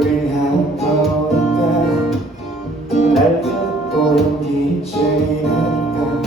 그리한 걸까 날 듣고 용기 제니까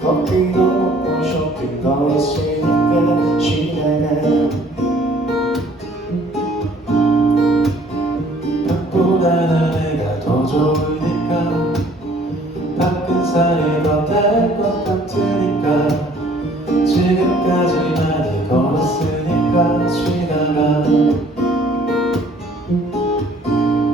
커피도 쇼핑도 있으니까 지나가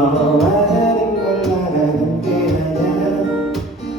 더 많은 걸 바라는 게 아냐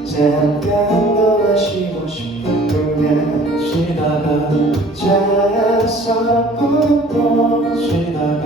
잠깐 더 마시고 싶을 거야 쉬다가 자 서럽고 쉬다가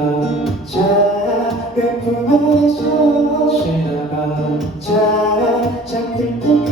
자 예쁜 안에서 쉬다가 자 잠들 때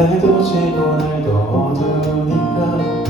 해도 지고 날도 어두우니까.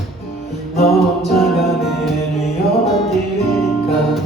너 혼자가 내일 위험한 길이니까.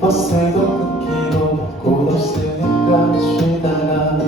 버스도 끊기고 먹고 없으니까 쉬다가.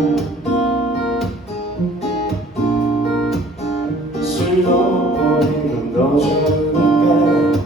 술도 먹고 이름도 주니까.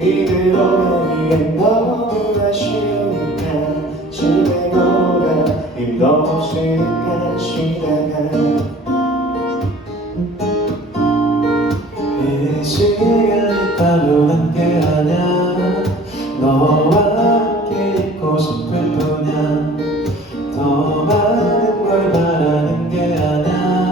이대로 가기엔 너무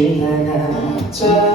King,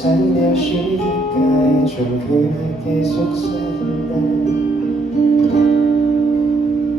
살며시 귓가에 좀 그렇게 속삭인다.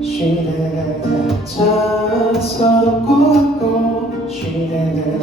쉬다가 자 서럽고 같고 쉬다가